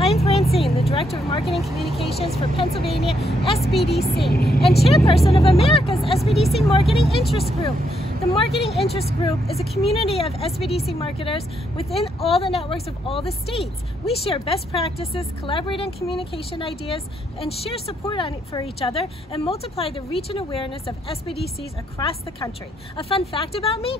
I'm Francene, the Director of Marketing Communications for Pennsylvania SBDC and Chairperson of America's SBDC Marketing Interest Group. The Marketing Interest Group is a community of SBDC marketers within all the networks of all the states. We share best practices, collaborate on communication ideas, and share support for each other and multiply the reach and awareness of SBDCs across the country. A fun fact about me,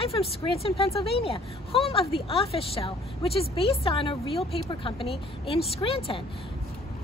I'm from Scranton, Pennsylvania, home of the Office Shell, which is based on a real paper company in Scranton.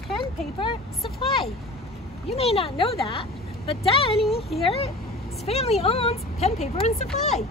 Penn Paper Supply. You may not know that, but Denny here family owns Penn Paper and Supply.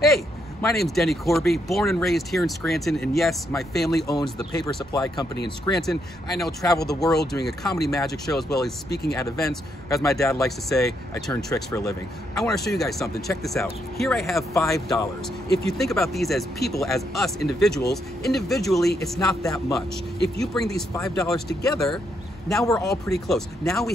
Hey, my name's Denny Corby, born and raised here in Scranton, and yes, my family owns the Paper Supply Company in Scranton. I now travel the world doing a comedy magic show as well as speaking at events. As my dad likes to say, I turn tricks for a living. I want to show you guys something. Check this out. Here I have $5. If you think about these as people, as us individuals, individually, it's not that much. If you bring these $5 together, now we're all pretty close. Now we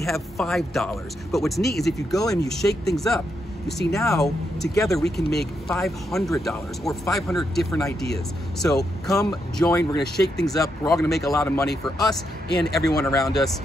have $5. But what's neat is if you go and you shake things up, you see now, together we can make $500 or 500 different ideas. So come join, we're gonna shake things up. We're all gonna make a lot of money for us and everyone around us.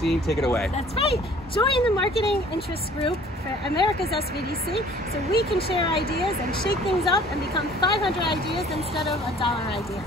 Team, take it away. That's right. Join the marketing interest group for America's SBDC so we can share ideas and shake things up and become 500 ideas instead of a dollar idea.